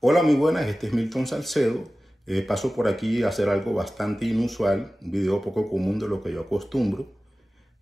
Hola, muy buenas, este es Milton Salcedo. Eh, paso por aquí a hacer algo bastante inusual, un video poco común de lo que yo acostumbro.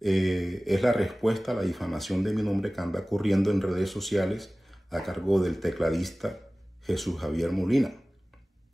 Eh, es la respuesta a la difamación de mi nombre que anda corriendo en redes sociales a cargo del tecladista Jesús Javier Molina.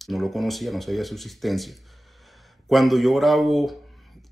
No lo conocía, no sabía su existencia. Cuando yo grabo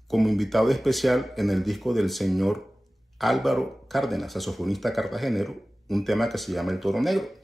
como invitado especial en el disco del señor Álvaro Cárdenas, saxofonista cartagenero, un tema que se llama El Toro Negro.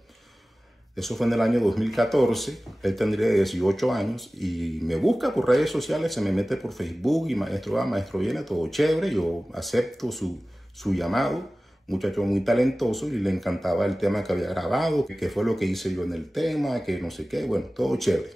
Eso fue en el año 2014. Él tendría 18 años y me busca por redes sociales, se me mete por Facebook y maestro va, maestro viene, todo chévere. Yo acepto su, su llamado. Muchacho muy talentoso y le encantaba el tema que había grabado, que, fue lo que hice yo en el tema, que no sé qué, bueno, todo chévere.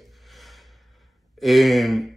Eh,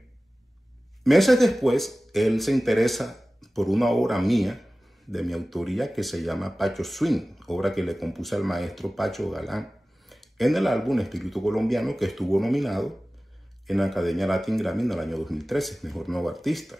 meses después, él se interesa por una obra mía de mi autoría que se llama Pacho Swing, obra que le compuse al maestro Pacho Galán en el álbum Espíritu Colombiano que estuvo nominado en la Academia Latin Grammy en el año 2013, Mejor Nuevo Artista.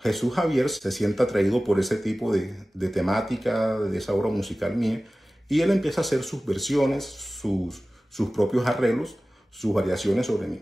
Jesús Javier se siente atraído por ese tipo de, temática, de esa obra musical mía, y él empieza a hacer sus versiones, sus, sus propios arreglos, sus variaciones sobre mí,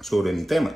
sobre mi tema.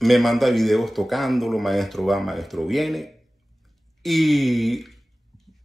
Me manda videos tocándolo, maestro va, maestro viene, y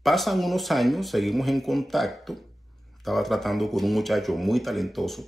pasan unos años, seguimos en contacto, estaba tratando con un muchacho muy talentoso.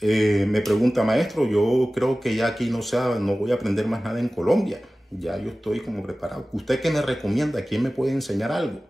Eh, me pregunta, maestro, yo creo que ya aquí no, sea, no voy a aprender más nada en Colombia. Ya yo estoy como preparado. ¿Usted qué me recomienda? ¿Quién me puede enseñar algo?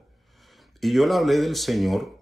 Y yo le hablé del señor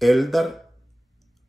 Eldar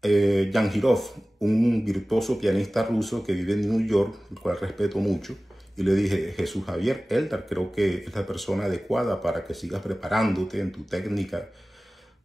eh, Yangirov, un virtuoso pianista ruso que vive en New York, el cual respeto mucho. Y le dije, Jesús Javier Eldar, creo que es la persona adecuada para que sigas preparándote en tu técnica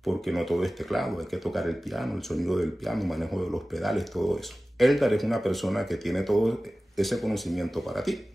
porque no todo es teclado, hay que tocar el piano, el sonido del piano, manejo de los pedales, todo eso. Eldar es una persona que tiene todo ese conocimiento para ti.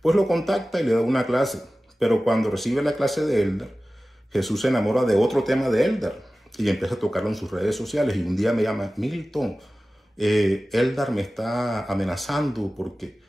Pues lo contacta y le da una clase, pero cuando recibe la clase de Eldar, Jesús se enamora de otro tema de Eldar y empieza a tocarlo en sus redes sociales y un día me llama, Milton, eh, Eldar me está amenazando porque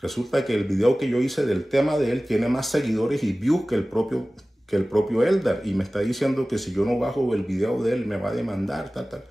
resulta que el video que yo hice del tema de él tiene más seguidores y views que el propio que el propio Eldar y me está diciendo que si yo no bajo el video de él me va a demandar, tal, tal.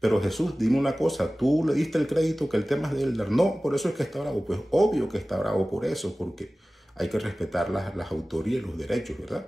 Pero Jesús, dime una cosa, tú le diste el crédito que el tema es de Eldar. No, por eso es que está bravo. Pues obvio que está bravo por eso, porque hay que respetar las, las autorías y los derechos, ¿verdad?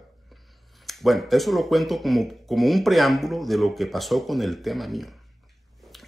Bueno, eso lo cuento como, como un preámbulo de lo que pasó con el tema mío.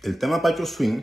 El tema Pacho Swing,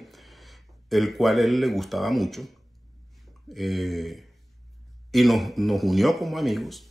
el cual él le gustaba mucho, eh, y nos, nos unió como amigos.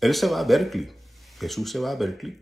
Él se va a Berkeley, Jesús se va a Berkeley,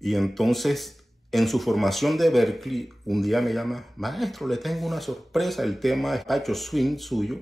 y entonces en su formación de Berkeley, un día me llama, maestro, le tengo una sorpresa, el tema es Pacho Swing suyo,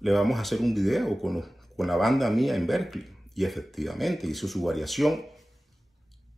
le vamos a hacer un video con, con la banda mía en Berkeley. Y efectivamente hizo su variación.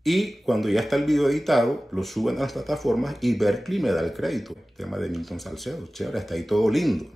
Y cuando ya está el video editado, lo suben a las plataformas y Berkeley me da el crédito. El tema de Milton Salcedo, chévere, está ahí todo lindo.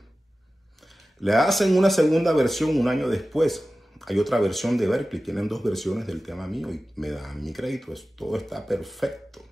Le hacen una segunda versión un año después, hay otra versión de Berkeley, tienen dos versiones del tema mío y me dan mi crédito, todo está perfecto.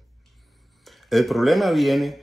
El problema viene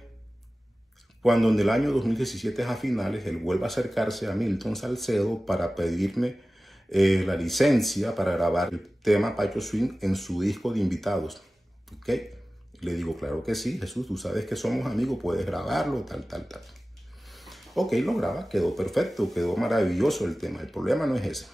cuando en el año 2017 a finales él vuelve a acercarse a Milton Salcedo para pedirme eh, la licencia para grabar el tema Pacho Swing en su disco de invitados. ¿Ok? Le digo, claro que sí, Jesús, tú sabes que somos amigos, puedes grabarlo, tal, tal, tal. Ok, lo graba, quedó perfecto, quedó maravilloso el tema. El problema no es ese.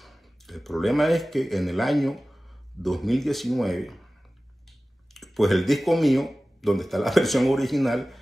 El problema es que en el año 2019, pues el disco mío, donde está la versión original,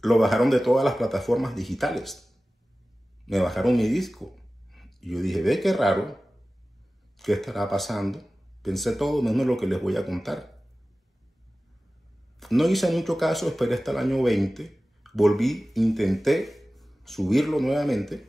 lo bajaron de todas las plataformas digitales. Me bajaron mi disco. Y yo dije, ve qué raro, ¿qué estará pasando? Pensé todo menos lo que les voy a contar. No hice mucho caso, esperé hasta el año 20, volví, intenté subirlo nuevamente,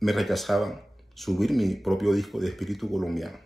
me rechazaban subir mi propio disco de espíritu colombiano,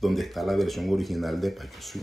donde está la versión original de Pacho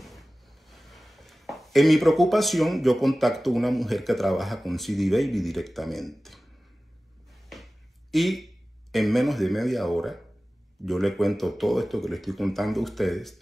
En mi preocupación, yo contacto a una mujer que trabaja con CD Baby directamente. Y en menos de media hora, yo le cuento todo esto que le estoy contando a ustedes.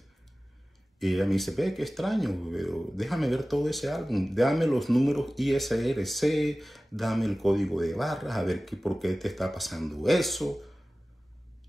Y ella me dice, ve, qué extraño, pero déjame ver todo ese álbum, dame los números ISRC, dame el código de barras, a ver qué, por qué te está pasando eso.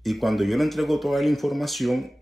Y cuando yo le entrego toda la información,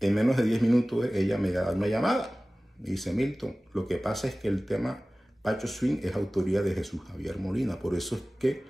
en menos de 10 minutos ella me da una llamada. Me dice, Milton, lo que pasa es que el tema Pacho Swing es autoría de Jesús Javier Molina. Por eso es que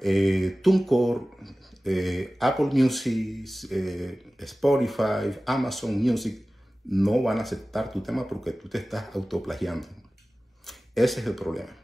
eh, eh, Apple Music, eh, Spotify, Amazon Music no van a aceptar tu tema porque tú te estás autoplagiando. Ese es el problema.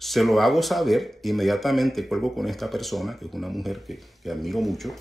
Se lo hago saber, inmediatamente cuelgo con esta persona, que es una mujer que, que admiro mucho,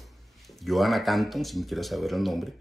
Joanna Canton, si me quieres saber el nombre,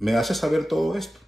me hace saber todo esto.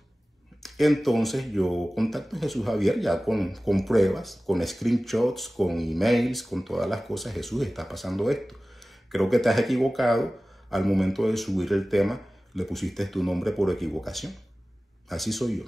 Entonces yo contacto a Jesús Javier ya con, con pruebas, con screenshots, con emails, con todas las cosas. Jesús, está pasando esto. Creo que te has equivocado. Al momento de subir el tema, le pusiste tu nombre por equivocación. Así soy yo.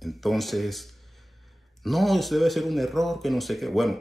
Entonces, no, eso debe ser un error, que no sé qué. Bueno,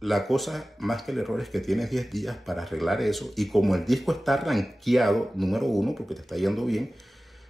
la cosa más que el error es que tienes 10 días para arreglar eso. Y como el disco está rankeado número uno, porque te está yendo bien,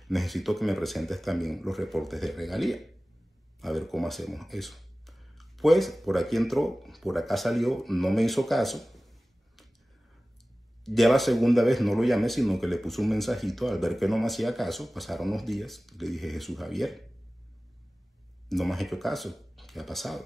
necesito que me presentes también los reportes de regalía. A ver cómo hacemos eso. Pues por aquí entró, por acá salió, no me hizo caso. Ya la segunda vez no lo llamé, sino que le puse un mensajito al ver que no me hacía caso. Pasaron los días, le dije, Jesús Javier, no me has hecho caso. ¿Qué ha pasado?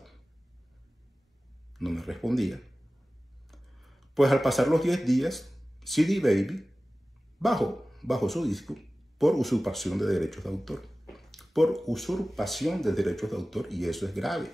No me respondía. Pues al pasar los 10 días, CD Baby bajó, bajó su disco por usurpación de derechos de autor. Por usurpación de derechos de autor y eso es grave.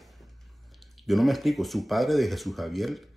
Yo no me explico, su padre de Jesús Javier,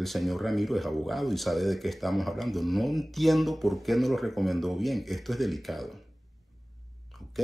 el señor Ramiro, es abogado y sabe de qué estamos hablando. No entiendo por qué no lo recomendó bien. Esto es delicado. ¿Ok?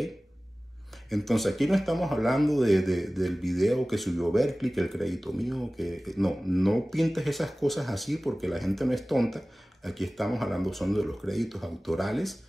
Entonces aquí no estamos hablando de, del video que subió Berkeley, que el crédito mío, que no, no pintes esas cosas así porque la gente no es tonta. Aquí estamos hablando son de los créditos autorales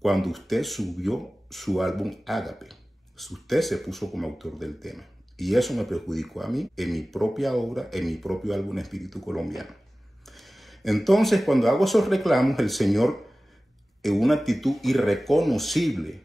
cuando usted subió su álbum Ágape. Usted se puso como autor del tema. Y eso me perjudicó a mí en mi propia obra, en mi propio álbum Espíritu Colombiano. Entonces, cuando hago esos reclamos, el Señor, en una actitud irreconocible,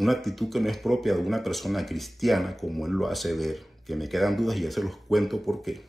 una actitud que no es propia de una persona cristiana, como Él lo hace ver, que me quedan dudas y ya se los cuento por qué.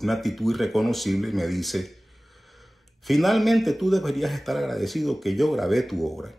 Una actitud irreconocible me dice, Finalmente tú deberías estar agradecido que yo grabé tu obra.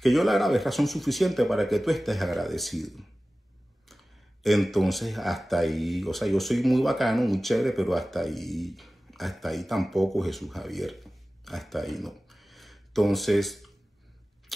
Que yo la grabé es razón suficiente para que tú estés agradecido. Entonces, hasta ahí, o sea, yo soy muy bacano, muy chévere, pero hasta ahí, hasta ahí tampoco Jesús Javier. Hasta ahí no. Entonces,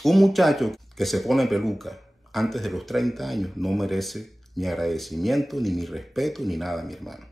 un muchacho que se pone peluca antes de los 30 años no merece mi agradecimiento, ni mi respeto, ni nada, mi hermano.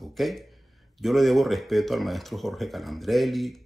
¿Ok? Yo le debo respeto al maestro Jorge Calandrelli,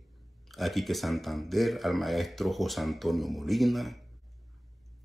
a Quique Santander, al maestro José Antonio Molina.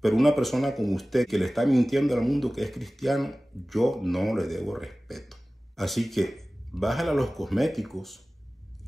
Pero una persona como usted que le está mintiendo al mundo que es cristiano, yo no le debo respeto. Así que bájale a los cosméticos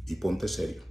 y ponte serio.